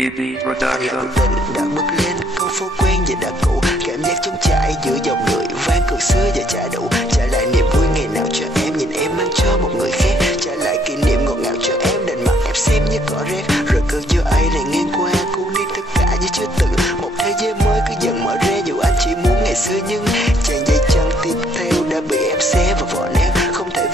Baby Production. Phố quen và đã cũ. Cảm giác trống trải giữa dòng người Vang cười xưa và trả đủ. Trả lại niềm vui ngày nào cho em, Nhìn em mang cho một người khác. Trả lại kỷ niệm ngọt ngào cho em, Đành mặt em xem như cỏ rác. Rồi cơn gió ấy lại ngang qua, Cuốn đi tất cả như chưa từng. Một thế giới mới cứ dần mở ra, Dù anh chỉ muốn ngày xưa nhưng